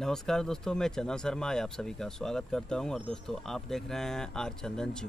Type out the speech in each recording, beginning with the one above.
नमस्कार दोस्तों, मैं चंदन शर्मा आप सभी का स्वागत करता हूँ और दोस्तों, आप देख रहे हैं आर चंदन जी।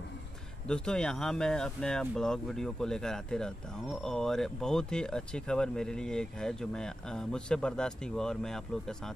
दोस्तों, यहाँ मैं अपने ब्लॉग वीडियो को लेकर आते रहता हूँ और बहुत ही अच्छी खबर मेरे लिए एक है जो मैं मुझसे बर्दाश्त नहीं हुआ और मैं आप लोगों के साथ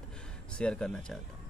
शेयर करना चाहता हूँ।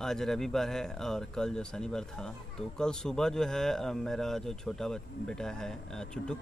आज रविवार है और कल जो शनिवार था तो कल सुबह जो है मेरा जो छोटा बेटा है चुटुक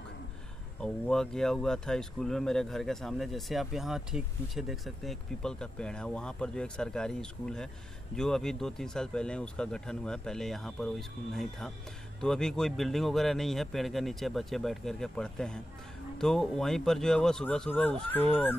वह गया हुआ था स्कूल में मेरे घर के सामने। जैसे आप यहाँ ठीक पीछे देख सकते हैं, एक पीपल का पेड़ है। वहाँ पर जो एक सरकारी स्कूल है, जो अभी दो तीन साल पहले उसका गठन हुआ है। पहले यहाँ पर वो स्कूल नहीं था। तो अभी कोई बिल्डिंग वगैरह नहीं है, पेड़ के नीचे बच्चे बैठ कर के पढ़ते हैं। तो वहीं पर जो है वह सुबह सुबह उसको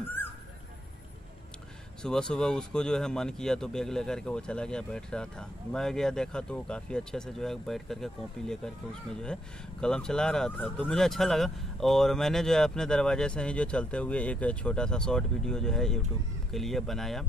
सुबह सुबह उसको जो है मन किया तो बैग लेकर के वो चला गया, बैठ रहा था। मैं गया, देखा तो काफ़ी अच्छे से जो है बैठ करके कॉपी लेकर के उसमें जो है कलम चला रहा था। तो मुझे अच्छा लगा और मैंने जो है अपने दरवाजे से ही जो चलते हुए एक छोटा सा शॉर्ट वीडियो जो है यूट्यूब के लिए बनाया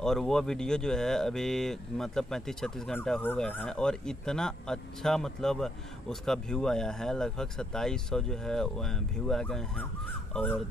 और वो वीडियो जो है अभी मतलब पैंतीस छत्तीस घंटा हो गया है और इतना अच्छा मतलब उसका व्यू आया है, लगभग सत्ताईस सौ जो है व्यू आ गए हैं। और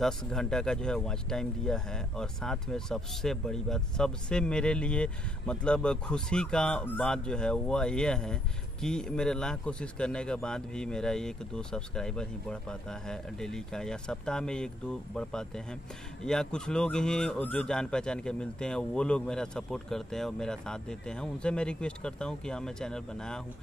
दस घंटा का जो है वॉच टाइम दिया है और साथ में सबसे बड़ी बात, सबसे मेरे लिए मतलब खुशी का बात जो है वह यह है कि मेरे लाख कोशिश करने के बाद भी मेरा एक दो सब्सक्राइबर ही बढ़ पाता है डेली का, या सप्ताह में एक दो बढ़ पाते हैं, या कुछ लोग ही जो जान पहचान के मिलते हैं, वो लोग मेरा सपोर्ट करते हैं और मेरा साथ देते हैं। उनसे मैं रिक्वेस्ट करता हूँ कि हाँ मैं चैनल बनाया हूँ,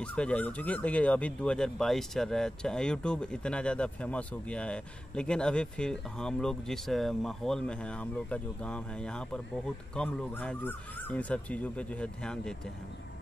इस पर जाइए। चूँकि देखिए, अभी 2022 चल रहा है यूट्यूब इतना ज़्यादा फ़ेमस हो गया है, लेकिन अभी फिर हम लोग जिस माहौल में हैं, हम लोग का जो गाँव है, यहाँ पर बहुत कम लोग हैं जो इन सब चीज़ों पर जो है ध्यान देते हैं।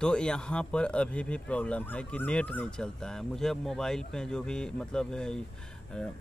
तो यहाँ पर अभी भी प्रॉब्लम है कि नेट नहीं चलता है। मुझे मोबाइल पे जो भी मतलब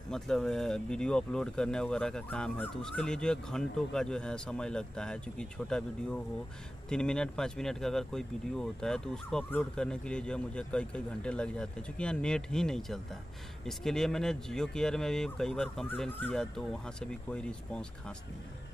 मतलब वीडियो अपलोड करने वगैरह का काम है तो उसके लिए जो है घंटों का जो है समय लगता है। क्योंकि छोटा वीडियो हो, तीन मिनट पाँच मिनट का अगर कोई वीडियो होता है तो उसको अपलोड करने के लिए जो है मुझे कई कई घंटे लग जाते हैं। क्योंकि यहाँ नेट ही नहीं चलता है। इसके लिए मैंने जियो केयर में भी कई बार कंप्लेन किया तो वहाँ से भी कोई रिस्पॉन्स खास नहीं है।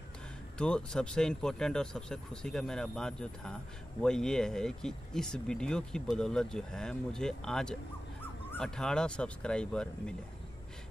तो सबसे इम्पोर्टेंट और सबसे खुशी का मेरा बात जो था, वो ये है कि इस वीडियो की बदौलत जो है, मुझे आज 18 सब्सक्राइबर मिले।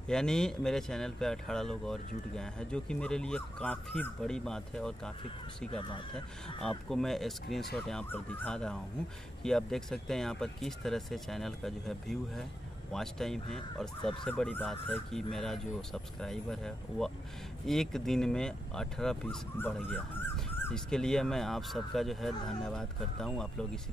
यानी मेरे चैनल पे 18 लोग और जुट गए हैं, जो कि मेरे लिए काफ़ी बड़ी बात है और काफ़ी खुशी का बात है। आपको मैं स्क्रीनशॉट यहाँ पर दिखा रहा हूँ कि आप देख सकते हैं यहाँ पर किस तरह से चैनल का जो है व्यू है। वॉच टाइम है और सबसे बड़ी बात है कि मेरा जो सब्सक्राइबर है, वह एक दिन में अठारह पीस बढ़ गया है। इसके लिए मैं आप सबका जो है धन्यवाद करता हूँ। आप लोग इसी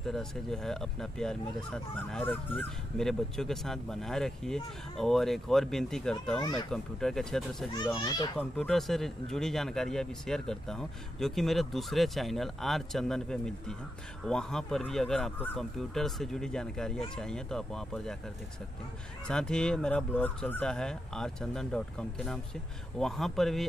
तरह से जो है अपना प्यार मेरे साथ बनाए रखिए, मेरे बच्चों के साथ बनाए रखिए। और एक और विनती करता हूँ, मैं कंप्यूटर के क्षेत्र से जुड़ा हूँ तो कंप्यूटर से जुड़ी जानकारियाँ भी शेयर करता हूँ, जो कि मेरे दूसरे चैनल आर चंदन पे मिलती हैं। वहाँ पर भी अगर आपको कंप्यूटर से जुड़ी जानकारियाँ चाहिए तो आप वहाँ पर जाकर देख सकते हैं साथ ही मेरा ब्लॉग चलता है आर चंदन डॉट कॉम के नाम से। वहाँ पर भी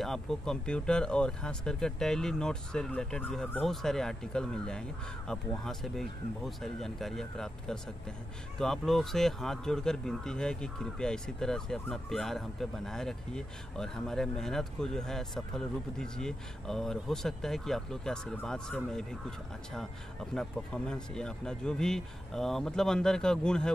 आपको कंप्यूटर और ख़ास करके टैली नोट्स से रिलेटेड जो है बहुत सारे आर्टिकल मिल जाएँगे। आप वहाँ से भी बहुत सारी जानकारियाँ प्राप्त कर सकते हैं। तो आप लोगों से हाथ जोड़कर विनती है कि कृपया इसी तरह से अपना प्यार हम पे बनाए रखिए और हमारे मेहनत को जो है सफल रूप दीजिए। और हो सकता है कि आप लोग के आशीर्वाद से मैं भी कुछ अच्छा अपना परफॉर्मेंस या अपना जो भी आ, मतलब अंदर का गुण है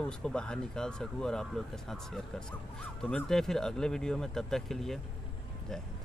उसको बाहर निकाल सकूँ। और आप लोग के साथ शेयर कर सकूँ। तो मिलते हैं फिर अगले वीडियो में, तब तक के लिए जय हिंद।